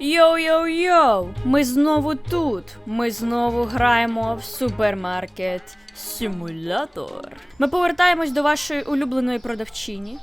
Йоу-йоу-йоу! Ми знову тут. Ми знову граємо в супермаркет Симулятор. Ми повертаємось до вашої улюбленої продавчині.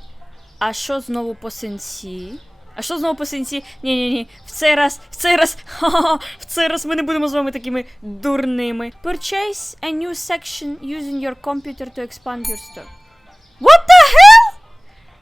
А що знову по сенсі? А що знову по сенсі? Ні, ні, ні. В цей раз, в цей раз, ха-ха, в цей раз ми не будемо з вами такими дурними. Purchase a new section using your computer to expand your store. What the hell?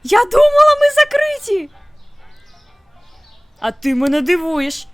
Я думала, ми закриті. А ти мене дивуєш.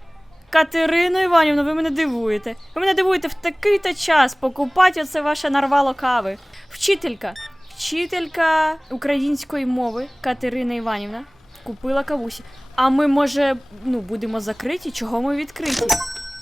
Катерино Іванівна, ви мене дивуєте. Ви мене дивуєте в такий-то час покупати оце ваше нарвало кави. Вчителька. Вчителька української мови Катерина Іванівна купила кавусі. А ми, може, ну, будемо закриті? Чого ми відкриті?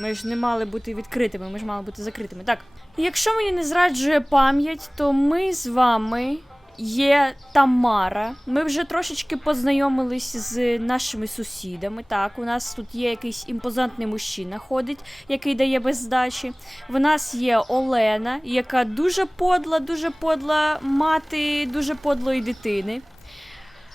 Ми ж не мали бути відкритими, ми ж мали бути закритими. Так. Якщо мені не зраджує пам'ять, то ми з вами є Тамара. Ми вже трошечки познайомились з нашими сусідами. Так, у нас тут є якийсь імпозантний мужчина ходить, який дає без здачі. В нас є Олена, яка дуже подла, дуже подла мати дуже подлої дитини.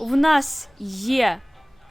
В нас є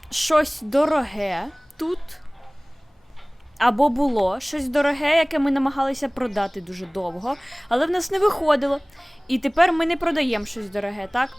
щось дороге тут. Або було щось дороге, яке ми намагалися продати дуже довго, але в нас не виходило. І тепер ми не продаємо щось дороге, так?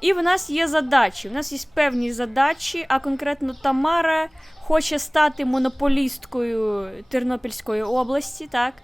І в нас є задачі. В нас є певні задачі, а конкретно Тамара хоче стати монополісткою Тернопільської області, так?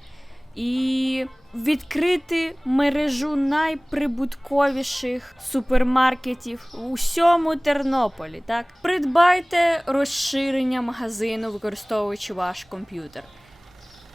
І відкрити мережу найприбутковіших супермаркетів у всьому Тернополі. Так, придбайте розширення магазину, використовуючи ваш комп'ютер.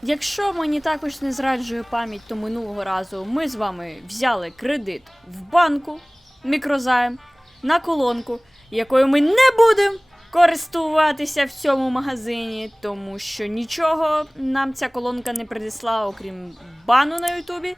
Якщо мені також не зраджує пам'ять, то минулого разу ми з вами взяли кредит в банку, мікрозайм, на колонку, якою ми не будемо користуватися в цьому магазині, тому що нічого нам ця колонка не принесла, окрім бану на Ютубі.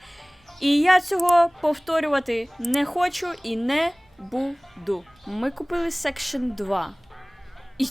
І я цього повторювати не хочу і не буду. Ми купили Section 2. І...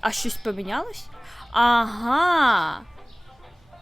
А щось помінялось? Ага.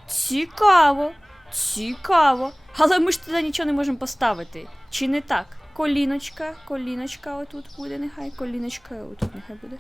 Цікаво. Цікаво. Але ми ж туди нічого не можемо поставити. Чи не так? Коліночка, коліночка отут буде, нехай, коліночка отут нехай буде.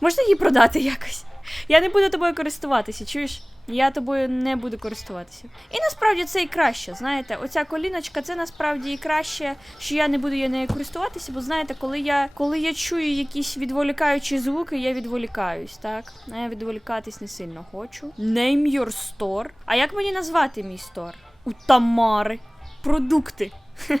Можна її продати якось? Я не буду тобою користуватися, чуєш? Я тобою не буду користуватися. І насправді це і краще, знаєте, оця коліночка, це насправді і краще, що я не буду я нею користуватися, бо знаєте, коли я коли я чую якісь відволікаючі звуки, я відволікаюсь, так? А я відволікатись не сильно хочу. Name your store. А як мені назвати мій стор? У Тамари. Продукти.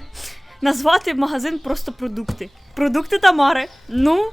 Назвати магазин просто продукти. Продукти Тамари. Ну,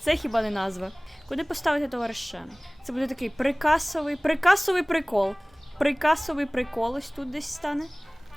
це хіба не назва. Куди поставити товариша? Це буде такий прикасовий, прикасовий прикол. Прикасовий прикол ось тут десь стане.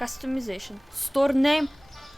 Customization. Store name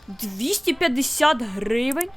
250 гривень.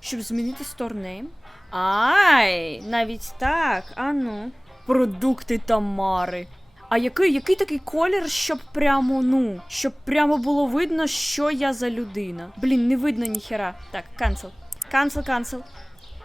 Щоб змінити name. Ай, навіть так. А ну. Продукти Тамари. А який, який такий колір, щоб прямо, ну, щоб прямо було видно, що я за людина. Блін, не видно ніхера. Так, cancel. Cancel, cancel.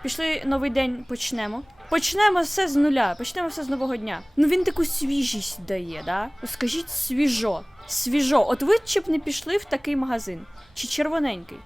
Пішли новий день, почнемо. Почнемо все з нуля, почнемо все з нового дня. Ну він таку свіжість дає, да? Ну, Скажіть свіжо. Свіжо. От ви чи б не пішли в такий магазин? Чи червоненький?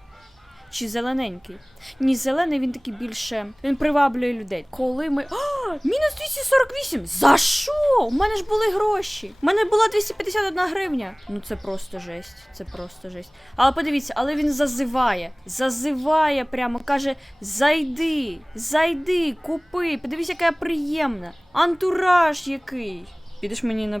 Чи зелененький? Ні, зелений він такий більше. Він приваблює людей. Коли ми. О, мінус 248! За що? У мене ж були гроші. У мене була 251 гривня. Ну це просто жесть. Це просто жесть. Але подивіться, але він зазиває. Зазиває прямо, каже: зайди, зайди, купи. Подивись, яка я приємна. Антураж який. Підеш мені на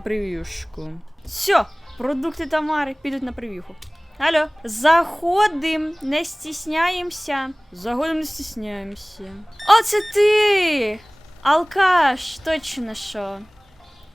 прев'юшку. Все, продукти Тамари підуть на прев'юху. Алло, заходим, не стісняємося. Заходим, не стісняємося. О, це ти! Алкаш, точно що.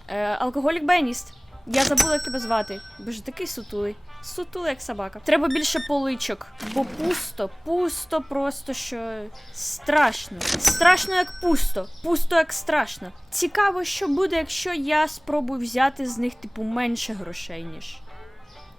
Е, алкоголік баяніст. Я забула, як тебе звати. Боже, такий сутулий. Сутулий, як собака. Треба більше поличок, бо пусто, пусто, просто що страшно. Страшно, як пусто, пусто, як страшно. Цікаво, що буде, якщо я спробую взяти з них, типу, менше грошей, ніж.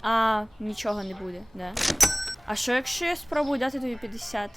А, нічого не буде, да. А що якщо я спробую дати тобі 50?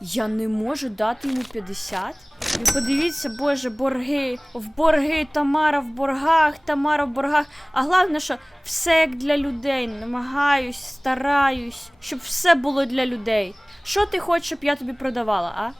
Я не можу дати йому 50? І подивіться, боже, борги. В борги, Тамара в боргах, Тамара в боргах. А головне, що все як для людей. Намагаюсь, стараюсь, щоб все було для людей. Що ти хочеш, щоб я тобі продавала, а?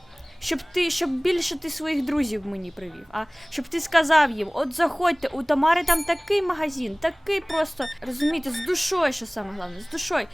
Щоб ти, щоб більше ти своїх друзів мені привів. А щоб ти сказав їм, от заходьте, у Тамари там такий магазин, такий просто, розумієте, з душою, що саме головне, з душою.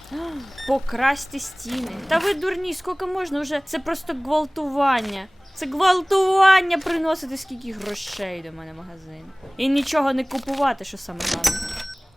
Покрасьте стіни. Та ви дурні, скільки можна вже? Це просто гвалтування. Це гвалтування приносити скільки грошей до мене магазин. І нічого не купувати, що саме головне.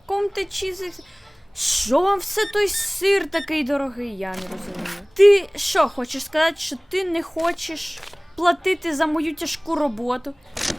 Комте чізи. Що вам все той сир такий дорогий, я не розумію. Ти що, хочеш сказати, що ти не хочеш платити за мою тяжку роботу?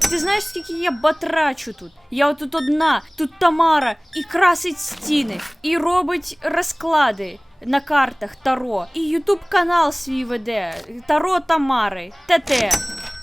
Ти знаєш, скільки я батрачу тут? Я отут одна, тут Тамара, і красить стіни, і робить розклади на картах Таро, і Ютуб канал свій веде Таро Тамари, ТТ.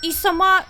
І сама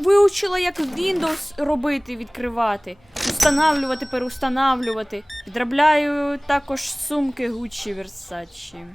вивчила, як Windows робити, відкривати, устанавлювати, переустанавлювати. Підробляю також сумки Gucci Versace.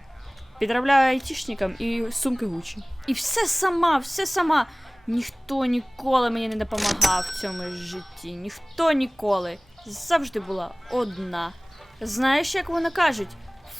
Підробляю айтішникам і сумки Gucci. І все сама, все сама. Ніхто ніколи мені не допомагав в цьому житті. Ніхто ніколи. Завжди була одна. Знаєш, як вони кажуть?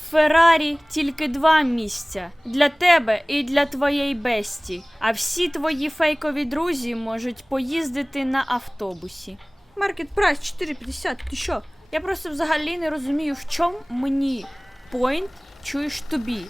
Феррарі тільки два місця для тебе і для твоєї бесті. А всі твої фейкові друзі можуть поїздити на автобусі. Маркет прайс 4,50. Ти що? Я просто взагалі не розумію, в чому мені point чуєш тобі.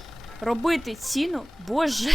Робити ціну, боже.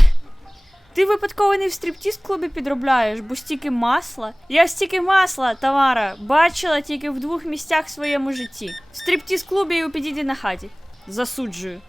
Ти випадково не в стриптіз клубі підробляєш, бо стільки масла. Я стільки масла, Тамара, бачила тільки в двох місцях в своєму житті. В стриптіз клубі і у підійді на хаті. Засуджую.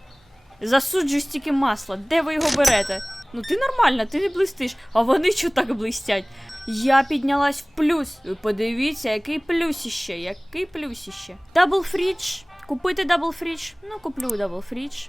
Засуджую стільки масла. Де ви його берете? Ну ти нормальна, ти не блистиш, а вони що так блистять? Я піднялась в плюс. Ви подивіться, який плюсіще, який плюсіще. Дабл фрідж. Купити дабл фрідж? Ну, куплю дабл фрідж.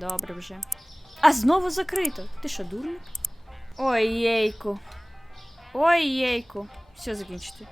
Добре вже. А знову закрито. Ти що, дурник? Ой, єйку. Ой, єйку. Все закінчити.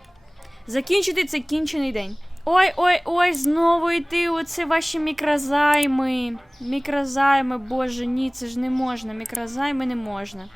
Закінчити цей кінчений день. Ой, ой, ой, знову йти. Оце ваші мікрозайми. Мікрозайми, боже, ні, це ж не можна. Мікрозайми не можна.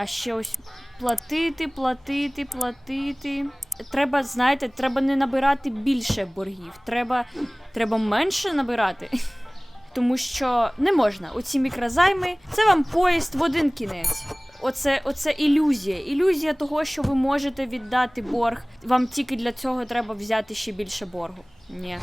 А ще ось платити, платити, платити. Треба, знаєте, треба не набирати більше боргів. Треба, треба менше набирати. Тому що не можна. Оці мікрозайми це вам поїзд в один кінець. Оце, оце ілюзія. Ілюзія того, що ви можете віддати борг. Вам тільки для цього треба взяти ще більше боргу. Ні.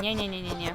Ні, ні, ні, ні.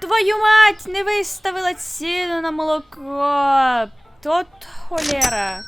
Твою мать! Не виставила ціну на молоко. Тот холера.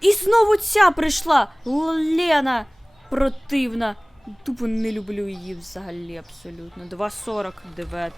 І знову ця прийшла. Лена противна. Тупо не люблю її взагалі абсолютно. 2,40, 9,50.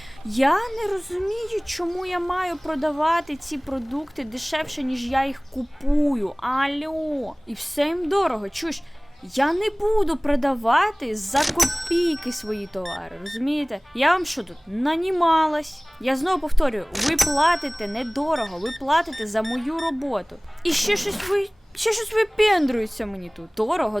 Я не розумію, чому я маю продавати ці продукти дешевше, ніж я їх купую. Алло. І все їм дорого. Чуєш? Я не буду продавати за копійки свої товари, розумієте? Я вам що тут нанімалась? Я знову повторюю, ви платите недорого, ви платите за мою роботу. І ще щось ви. Ще щось випендрується мені тут. Дорого,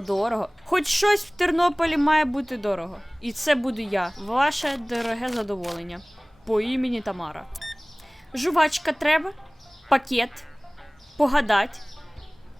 дорого. Хоч щось в Тернополі має бути дорого. І це буду я. Ваше дороге задоволення. По імені Тамара. Жувачка треба, пакет, погадать.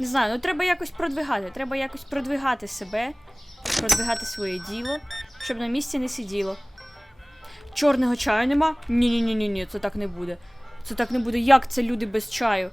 Не знаю, ну треба якось продвигати. Треба якось продвигати себе, продвигати своє діло, щоб на місці не сиділо. Чорного чаю нема? Ні-ні-ні, ні це так не буде. Це так не буде. Як це люди без чаю?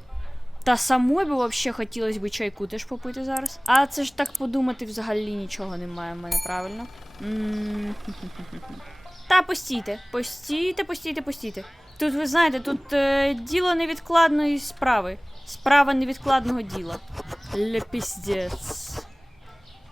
Та самой би вообще хотілося б чайку теж попити зараз. А це ж так подумати взагалі нічого немає в мене, правильно? Та постійте, постійте, постійте, постійте. Тут ви знаєте, тут е, діло невідкладної справи. Справа невідкладного діла. Лепіздець.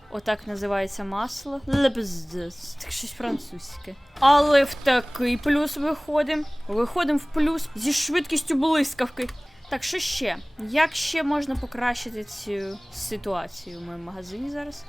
Отак називається масло. Лепіздець. Так щось французьке. Але в такий плюс виходимо. Виходимо в плюс зі швидкістю блискавки. Так, що ще? Як ще можна покращити цю ситуацію в моєму магазині зараз?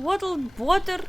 Bottled water.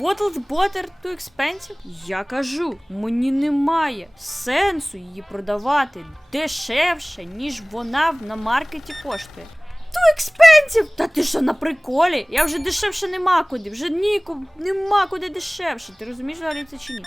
Bottled water too expensive? Я кажу, мені немає сенсу її продавати дешевше, ніж вона на маркеті коштує. Too expensive! Та ти що на приколі? Я вже дешевше нема куди, вже ніку, нема куди дешевше. Ти розумієш взагалі це чи ні?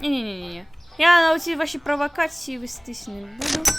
Ні-ні-ні. Я на оці ваші провокації вестись не буду.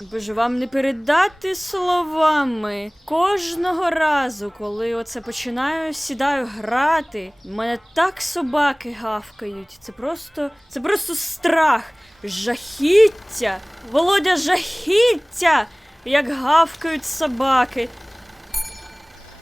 Боже, вам не передати словами. Кожного разу, коли оце починаю, сідаю грати, мене так собаки гавкають. Це просто. Це просто страх. Жахіття! Володя, жахіття! Як гавкають собаки.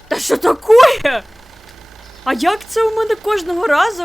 Та що таке? А як це у мене кожного разу?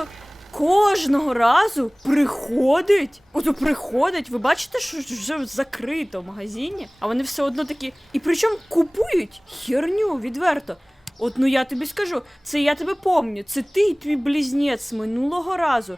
Кожного разу приходить. Ото приходить. Ви бачите, що вже закрито в магазині, а вони все одно такі. І причому купують херню відверто. От ну я тобі скажу, це я тебе помню. Це ти і твій близнець минулого разу.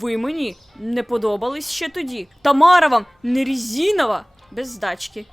Ви мені не подобались ще тоді. Тамара вам не резинова, без здачки.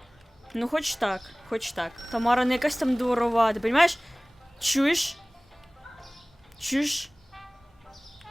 Ну, хоч так, хоч так. Тамара не якась там дворова, ти розумієш? Чуєш? Чуєш?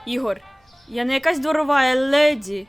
Ігор, я не якась дворова, леді.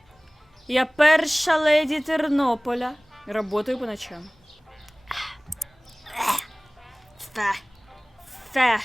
Я перша леді Тернополя. Работаю по ночам. Фе. Фе.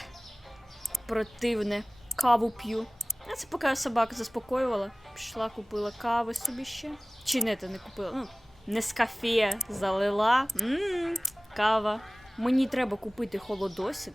Противне. Каву п'ю. А це поки я собаку заспокоювала. Пішла, купила кави собі ще. Чи не, то не купила. Ну, Нескафе залила. Ммм, кава. Мені треба купити холодосик.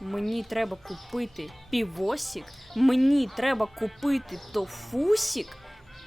Мені треба купити півосік. Мені треба купити тофусік.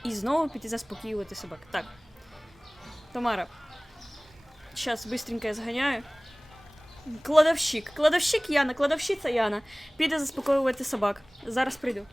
І знову піти заспокоювати собак. Так. Тамара. Зараз быстренько я зганяю. Кладовщик. Кладовщик Яна, кладовщиця Яна. Піде заспокоювати собак. Зараз прийду.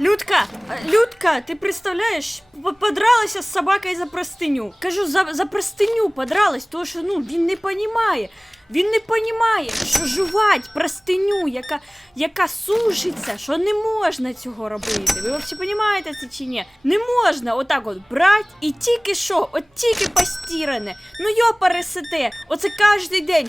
Людка! Людка, ти представляєш? Подралася з собакою за простиню. Кажу, за, за простиню подралась, тому що ну, він не понімає. Він не понімає, що жувать простиню, яка, яка сушиться, що не можна цього робити. Ви взагалі понімаєте це чи ні? Не можна отак от брати і тільки що, от тільки постіране. Ну йо пересете. Оце кожен день,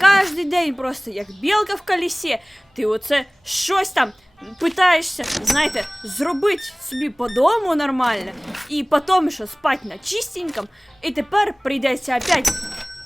кожен день просто як білка в колесі. Ти оце щось там питаєшся, знаєте, зробити собі по дому нормально, і потім що спати на чистеньком, і тепер прийдеться опять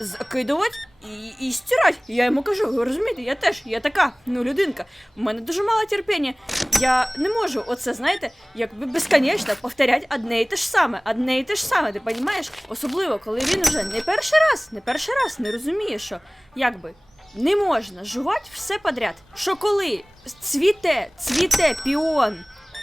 закидувати і, і стирати. Я йому кажу, ви розумієте, я теж, я така, ну, людинка. У мене дуже мало терпіння. Я не можу, оце, знаєте, якби безконечно повторяти одне і те ж саме, одне і те ж саме, ти розумієш? Особливо, коли він вже не перший раз, не перший раз не розуміє, що якби. Не можна жувати все подряд. Що коли цвіте, цвіте піон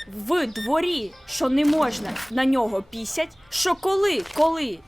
в дворі, що не можна на нього пісять, що коли, коли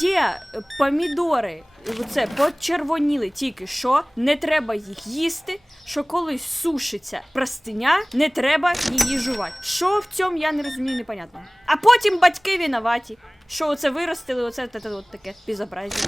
є помідори, це почервоніли тільки що, не треба їх їсти, що коли сушиться простиня, не треба її жувати. Що в цьому я не розумію, непонятно. А потім батьки винуваті. Що оце виростили, оце от таке безобразие.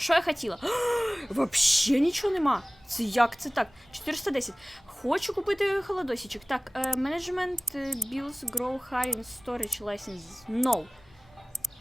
Що я хотіла? Вообще нічого нема. Це як це так? 410. Хочу купити холодосічок. Так, е, менеджмент е, bills grow high in storage license. No.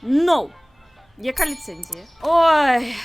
No. Яка ліцензія? Ой.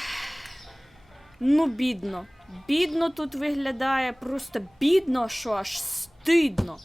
Ну, бідно. Бідно тут виглядає. Просто бідно, що аж стидно.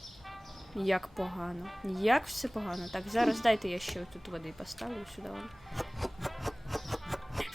Як погано. Як все погано. Так, зараз дайте я ще тут води поставлю сюди.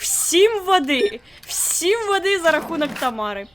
Всім води! Всім води за рахунок Тамари.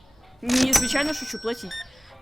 Ні, звичайно, шучу, платіть.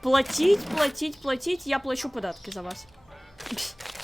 Платіть, платіть, платіть, я плачу податки за вас.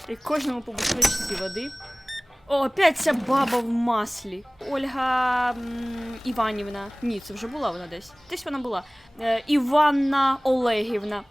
І кожному по бутилочці води. О, опять ця баба в маслі. Ольга Іванівна. Ні, це вже була вона десь. Десь вона була. Е, Іванна Олегівна.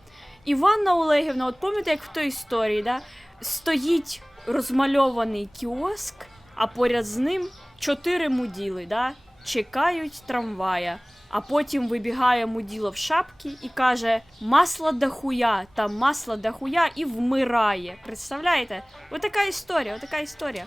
Іванна Олегівна, от пам'ятаєте, як в той історії, да? Стоїть розмальований кіоск, а поряд з ним чотири муділи, да? чекають трамвая. А потім вибігає муділо в шапці і каже: масла дохуя, там масла дохуя і вмирає. Представляєте? Отака історія, отака історія.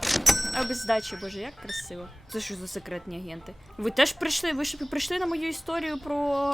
А без здачі, боже, як красиво. Це що за секретні агенти? Ви теж прийшли? Ви ж прийшли на мою історію про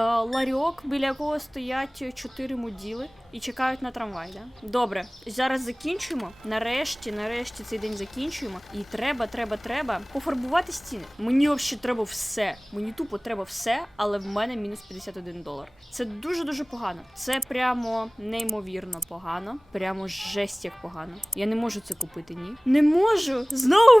ларьок, біля якого стоять чотири муділи і чекають на трамвай, да? Добре, зараз закінчуємо. Нарешті, нарешті цей день закінчуємо. І треба, треба, треба пофарбувати стіни. Мені взагалі треба все. Мені тупо треба все, але в мене мінус 51 долар. Це дуже дуже погано. Це прямо неймовірно погано. Прямо жесть як погано. Я не можу це купити, ні. Не можу. Знову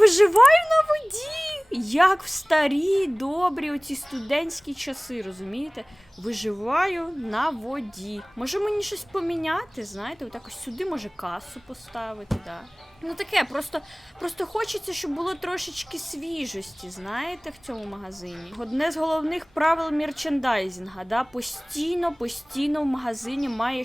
виживаю на воді. Як в старі, добрі оці студентські часи, розумієте? Виживаю на воді. Може мені щось поміняти, знаєте, отак ось сюди може касу поставити, да. Ну таке, просто, просто хочеться, щоб було трошечки свіжості, знаєте, в цьому магазині. Одне з головних правил мерчендайзінга, да, постійно, постійно в магазині має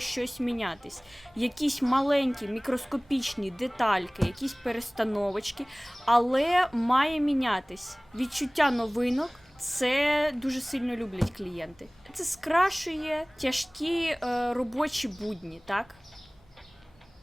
щось мінятись. Якісь маленькі мікроскопічні детальки, якісь перестановочки, але має мінятись. Відчуття новинок. Це дуже сильно люблять клієнти. Це скрашує тяжкі е, робочі будні, так?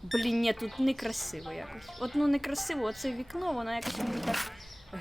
Блін, ні, тут некрасиво якось. От ну некрасиво, оце вікно, воно якось мені так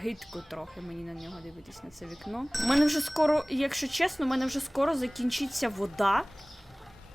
гидко трохи мені на нього дивитись на це вікно. У мене вже скоро, якщо чесно, у мене вже скоро закінчиться вода.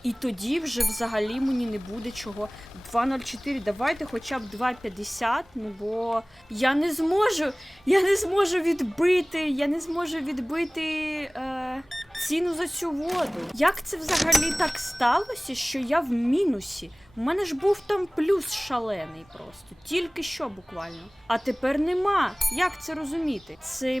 І тоді вже взагалі мені не буде чого. 2.04, давайте хоча б 2.50, ну бо я не зможу, я не зможу відбити, я не зможу відбити е, ціну за цю воду. Як це взагалі так сталося, що я в мінусі? У мене ж був там плюс шалений просто, тільки що буквально. А тепер нема. Як це розуміти? Цей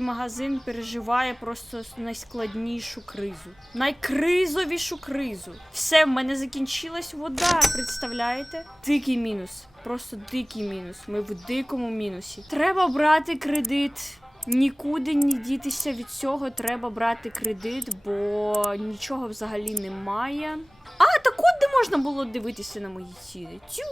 магазин переживає просто найскладнішу кризу. Найкризовішу кризу. Все, в мене закінчилась вода, представляєте? Дикий мінус. Просто дикий мінус. Ми в дикому мінусі. Треба брати кредит. Нікуди не дітися від цього, треба брати кредит, бо нічого взагалі немає. А, так от можна було дивитися на мої ціни. Тю.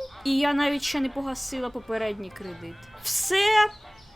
І я навіть ще не погасила попередній кредит. Все.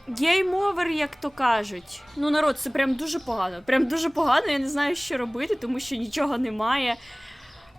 Гейм овер, як то кажуть. Ну, народ, це прям дуже погано. Прям дуже погано, я не знаю, що робити, тому що нічого немає.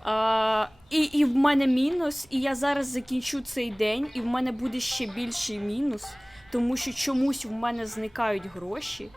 А, і, і в мене мінус, і я зараз закінчу цей день, і в мене буде ще більший мінус, тому що чомусь в мене зникають гроші.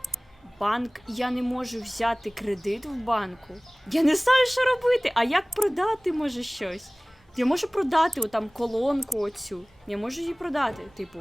Банк, я не можу взяти кредит в банку. Я не знаю, що робити. А як продати може щось? Я можу продати отам колонку оцю. Я можу її продати, типу.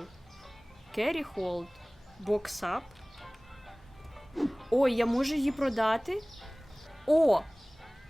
Carry hold. Box up. Ой, я можу її продати. О!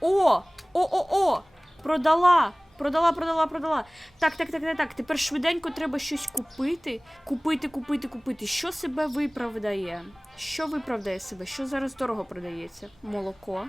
О! О-о-о! Продала! Продала, продала, продала. Так, так, так, так, так. Тепер швиденько треба щось купити. Купити, купити, купити. Що себе виправдає? Що виправдає себе? Що зараз дорого продається? Молоко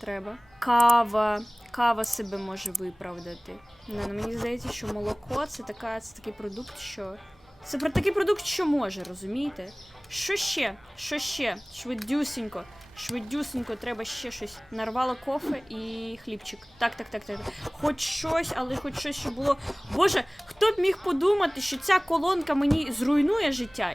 треба. Кава. Кава себе може виправдати. Не, ну мені здається, що молоко це така, це такий продукт, що. Це про такий продукт, що може, розумієте? Що ще? Що ще? Швидюсінько. Швидюсенько, треба ще щось. Нарвала кофе і хлібчик. Так, так, так, так. Хоч щось, але хоч щось, що було. Боже, хто б міг подумати, що ця колонка мені зруйнує життя,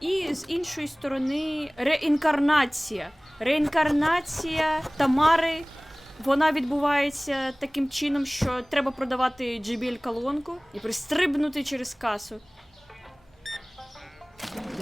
і з іншої сторони реінкарнація. Реінкарнація Тамари. Вона відбувається таким чином, що треба продавати JBL колонку і пристрибнути через касу.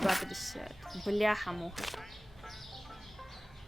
2,50. Бляха муха.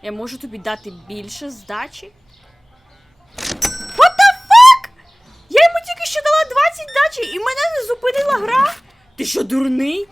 Я можу тобі дати більше здачі? What the fuck? Я йому тільки що дала 20 здачі і мене не зупинила гра? Ти що, дурний?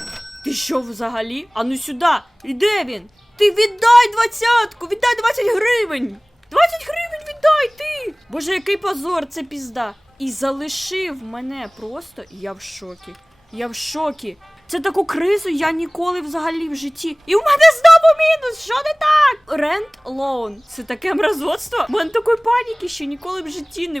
Ти що взагалі? А ну сюди, іде він? Ти віддай двадцятку, віддай 20 гривень! 20 гривень віддай ти! Боже, який позор, це пізда. І залишив мене просто, я в шокі. Я в шокі. Це таку кризу я ніколи взагалі в житті. І в мене знову мінус! Що не так? Rent loan. Це таке мразоцтво. У мене такої паніки ще ніколи в житті не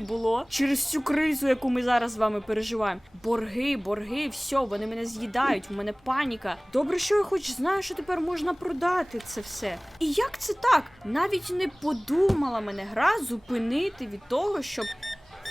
було. Через цю кризу, яку ми зараз з вами переживаємо. Борги, борги, все, вони мене з'їдають, в мене паніка. Добре, що я хоч знаю, що тепер можна продати це все. І як це так? Навіть не подумала мене гра зупинити від того, щоб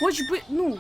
хоч би, ну,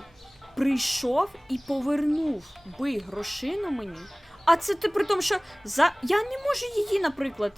прийшов і повернув би грошину мені. А це ти при тому, що за я не можу її, наприклад,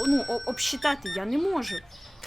о- ну, обсчитати, я не можу.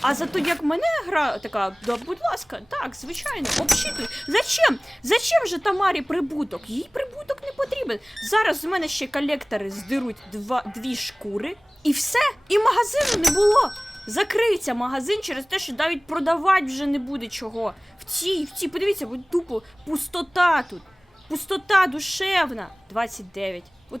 А зато як мене гра така, да, будь ласка, так, звичайно, обсчитуй. Зачем? Зачем же Тамарі прибуток? Їй прибуток не потрібен. Зараз з мене ще колектори здеруть два, дві шкури, і все, і магазину не було. Закриється магазин через те, що навіть продавати вже не буде чого. В цій, в цій, подивіться, тупо пустота тут. Пустота душевна. 29. От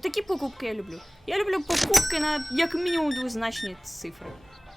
такі покупки я люблю. Я люблю покупки на як мінімум двозначні цифри.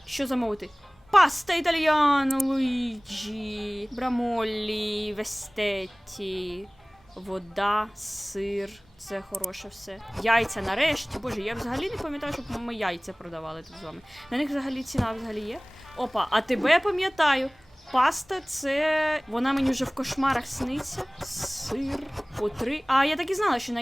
Що замовити? Паста італіано, Луїджі, брамолі, вестеті, вода, сир. Це хороше все. Яйця нарешті. Боже, я взагалі не пам'ятаю, щоб ми яйця продавали тут з вами. На них взагалі ціна взагалі є. Опа, а тебе пам'ятаю. Паста це. Вона мені вже в кошмарах сниться. Сир по три. А я так і знала, що на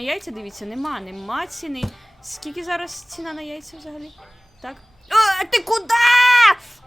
яйця, дивіться, нема, нема ціни. Скільки зараз ціна на яйця взагалі? Так? А, ти куди?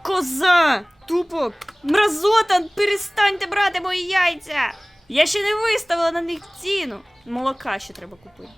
Коза! Тупо! Мразота! Перестаньте брати мої яйця! Я ще не виставила на них ціну. Молока ще треба купити.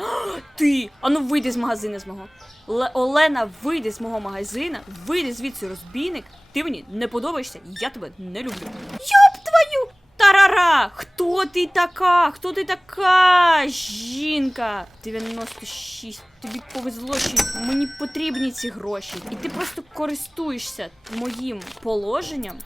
Ти! Ану вийди з магазину з мого. Ле- Олена, вийди з мого магазина, вийди звідси розбійник. Ти мені не подобаєшся, я тебе не люблю. Йоп твою! Тарара! Хто ти така? Хто ти така? Жінка! 96. Тобі повезло, що мені потрібні ці гроші. І ти просто користуєшся моїм положенням.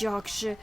Як же,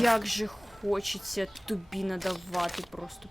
як же хочеться тобі надавати просто.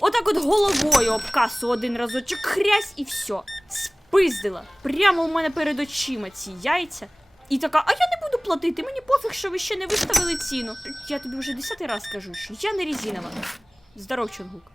Отак от головою об касу один разочок хрясь і все. Спиздила. Прямо у мене перед очима ці яйця. І така, а я не буду платити, мені пофіг, що ви ще не виставили ціну. Я тобі вже десятий раз кажу, що я не резинова. Здоров, Чонгук.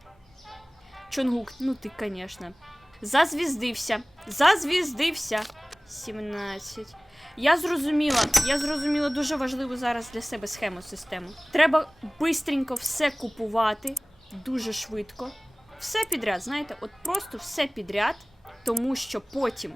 Чонгук, ну ти, конечно. Зазвіздився. Зазвіздився. 17. Я зрозуміла, я зрозуміла дуже важливу зараз для себе схему систему. Треба бистренько все купувати, дуже швидко. Все підряд, знаєте, от просто все підряд, тому що потім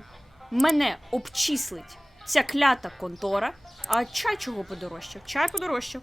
мене обчислить ця клята контора. А чай чого подорожчав? Чай подорожчав.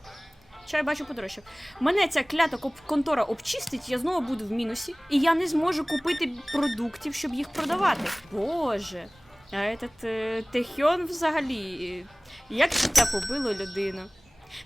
Чай бачу подорожчав. Мене ця клята контора обчистить, я знову буду в мінусі, і я не зможу купити продуктів, щоб їх продавати. Боже. А этот е, Техьон взагалі. Як життя побило людину.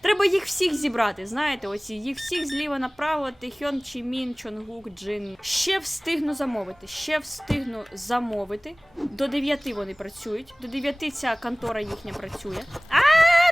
Треба їх всіх зібрати, знаєте, оці їх всіх зліва направо, Техьон, Чімін, Чонгук, Джин. Ще встигну замовити, ще встигну замовити. До 9 вони працюють. До 9 ця контора їхня працює. А,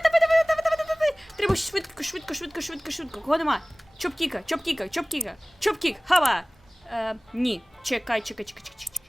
давай, давай, давай, давай, давай. Треба швидко, швидко, швидко, швидко, швидко. Кого нема? Чопкіка, чопкіка, чопкіка, чопкік, хава. Е, ні, чекай, чекай, чекай, чекай, чекай.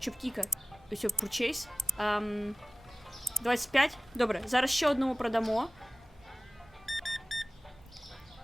Чопкіка. Ось purchase. Ем, 25. Добре, зараз ще одному продамо.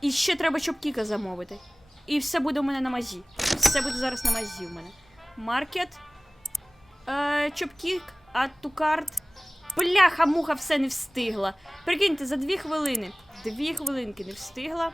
І ще треба чопкіка замовити. І все буде у мене на мазі. Все буде зараз на мазі у мене. Маркет. Е, чопкік, атукарт. Бляха, муха, все не встигла. Прикиньте, за дві хвилини. Дві хвилинки не встигла.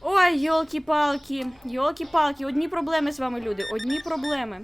Ой, йолки-палки, йолки-палки, одні проблеми з вами, люди, одні проблеми.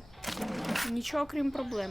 Нічого крім проблем.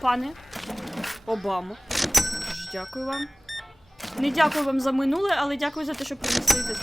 Пане Обамо. Дякую вам. Не дякую вам за минуле, але дякую за те, що принесли до.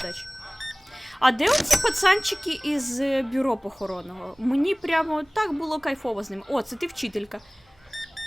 А де оці пацанчики із е, бюро похоронного? Мені прямо так було кайфово з ними. О, це ти вчителька.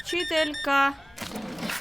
Вчителька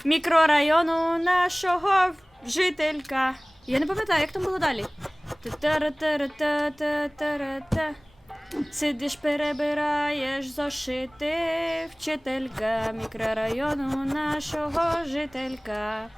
мікрорайону нашого жителька. Я не пам'ятаю, як там було далі. Та-та-ра-та-ра-та-та-та-ра-та. Сидиш, перебираєш зошити, вчителька мікрорайону нашого жителька.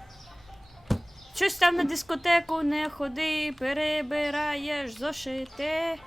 Щось там на дискотеку не ходи, перебираєш зошити.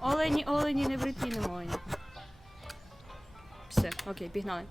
Олені, олені, не вриті, не олені. Все, окей, пігнали.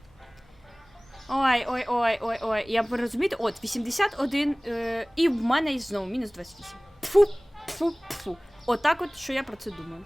Ой, ой, ой, ой, ой. Я ви розумієте, от 81, е, і в мене знову мінус 28. Тфу, тфу, тфу. Отак от, що я про це думаю.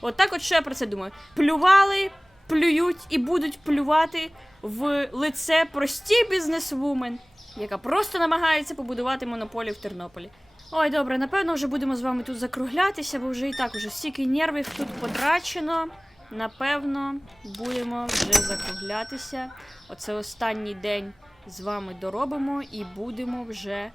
Отак от, що я про це думаю. Плювали, плюють і будуть плювати в лице простій бізнесвумен, яка просто намагається побудувати монополію в Тернополі. Ой, добре, напевно, вже будемо з вами тут закруглятися, бо вже і так уже стільки нервів тут потрачено. Напевно, будемо вже закруглятися. Оце останній день з вами доробимо і будемо вже.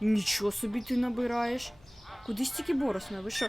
Нічого собі ти набираєш. Куди стільки боросна? Ви що?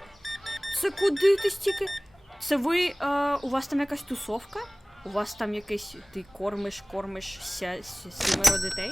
Це куди ти стільки? Це ви. А, у вас там якась тусовка? У вас там якийсь. Ти кормиш, кормиш сімеро дітей?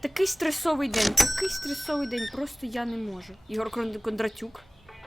Такий стресовий день, такий стресовий день, просто я не можу. Ігор Кондратюк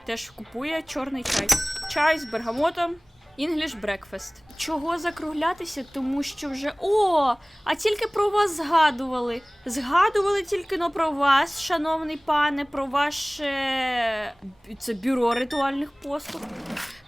теж купує чорний чай. Чай з бергамотом. English breakfast. Чого закруглятися? Тому що вже. О! А тільки про вас згадували. Згадували тільки но про вас, шановний пане, про ваше це бюро ритуальних послуг.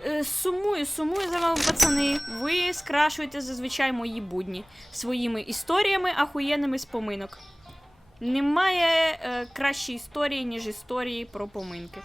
Е, Сумую, сумую за вами, пацани. Ви скрашуєте зазвичай мої будні своїми історіями, ахуєнними з поминок. Немає е, кращої історії, ніж історії про поминки.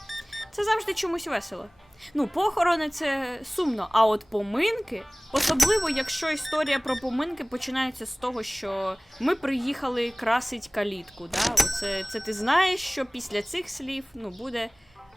Це завжди чомусь весело. Ну, похорони це сумно, а от поминки, особливо якщо історія про поминки починається з того, що ми приїхали красить калітку. Да? Оце, це ти знаєш, що після цих слів ну, буде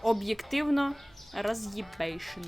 об'єктивно роз'їбейшн.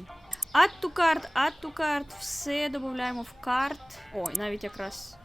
Add to cart, add to cart, все додаємо в карт. Ой, навіть якраз.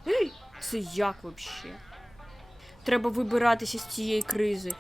Це як вообще? Треба вибиратися з цієї кризи.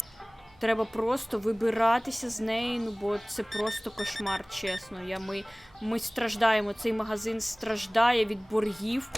Треба просто вибиратися з неї, ну бо це просто кошмар, чесно. Я, ми, ми страждаємо. Цей магазин страждає від боргів.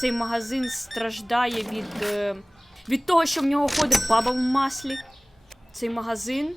Цей магазин страждає від, е, від того, що в нього ходить баба в маслі. Цей магазин.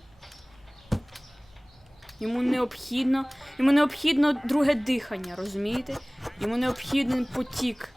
Йому необхідно. Йому необхідно друге дихання, розумієте? Йому необхідний потік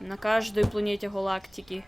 на кожній планеті галактики.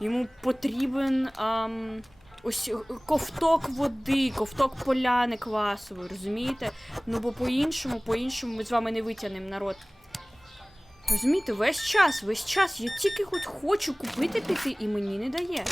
Йому потрібен ам, ось е, ковток води, ковток поляни квасової, розумієте? Ну бо по-іншому, по-іншому ми з вами не витягнемо народ. Розумієте, весь час, весь час я тільки хоч хочу купити піти і мені не дає.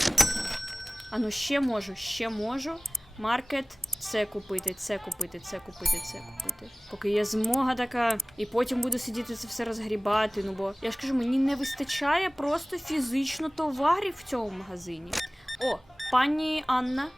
А ну ще можу, ще можу. Маркет, це купити, це купити, це купити, це купити. Поки є змога така, і потім буду сидіти це все розгрібати. Ну бо я ж кажу, мені не вистачає просто фізично товарів в цьому магазині. О, пані Анна,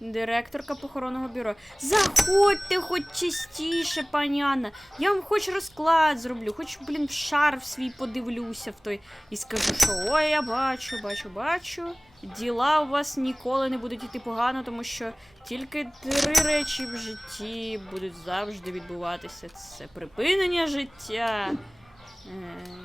директорка похоронного бюро. Заходьте хоч частіше, пані Анна. Я вам хоч розклад зроблю, хоч, блін, в шарф свій подивлюся в той і скажу, що ой, я бачу, бачу, бачу. Діла у вас ніколи не будуть йти погано, тому що тільки три речі в житті будуть завжди відбуватися. Це припинення життя,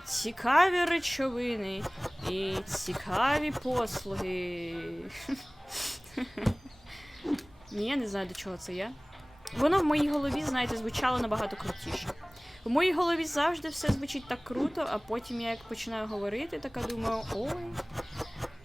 цікаві речовини і цікаві послуги. Ні, я не знаю, до чого це я. Воно в моїй голові, знаєте, звучало набагато крутіше. В моїй голові завжди все звучить так круто, а потім я як починаю говорити, така думаю, ой.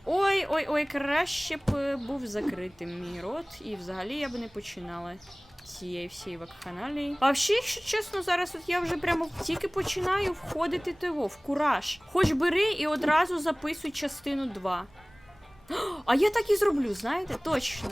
Ой, ой, ой, краще б був закритим мій рот, і взагалі я б не починала цієї всієї вакханалії. А ще, якщо чесно, зараз от я вже прямо тільки починаю входити того, в кураж. Хоч бери і одразу записуй частину 2. А я так і зроблю, знаєте? Точно.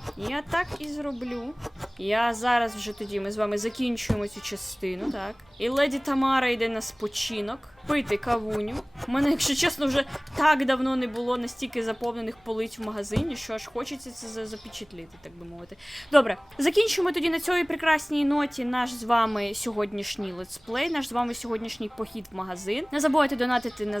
Я так і зроблю. Я зараз вже тоді ми з вами закінчуємо цю частину, так. І леді Тамара йде на спочинок, пити кавуню. У мене, якщо чесно, вже так давно не було настільки заповнених полиць в магазині, що аж хочеться це запечатліти, так би мовити. Добре, закінчимо тоді на цій прекрасній ноті наш з вами сьогоднішній летсплей, наш з вами сьогоднішній похід в магазин. Не забувайте донатити на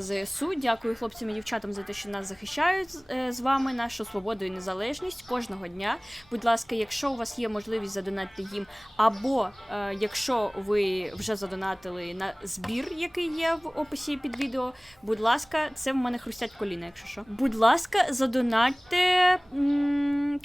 ЗСУ. Дякую хлопцям і дівчатам за те, що нас захищають е, з вами, нашу свободу і незалежність кожного дня. Будь ласка, якщо у вас є можливість задонатити їм, або е, якщо ви вже задонатили на збір, який є в описі під відео, будь ласка, це в мене хрустять коліна, якщо що. Будь ласка, задонатьте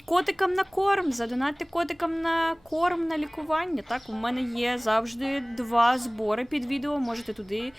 котикам на корм, задонатьте котикам на корм на лікування. Так, у мене є завжди два збори під відео. Можете туди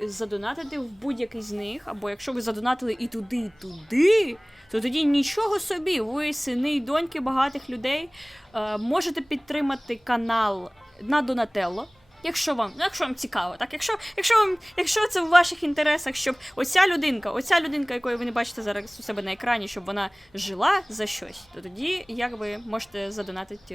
задонатити в будь-який з них. Або якщо ви задонатили і туди, і туди, то тоді нічого собі, ви сини і доньки багатих людей. Е, можете підтримати канал на Донателло. Якщо вам, ну, якщо вам цікаво, так якщо, якщо вам, якщо це в ваших інтересах, щоб оця людинка, оця людинка, якої ви не бачите зараз у себе на екрані, щоб вона жила за щось, то тоді якби можете задонатити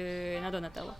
е, на Донателло.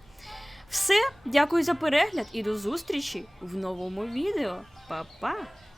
Все, дякую за перегляд і до зустрічі в новому відео. Па-па!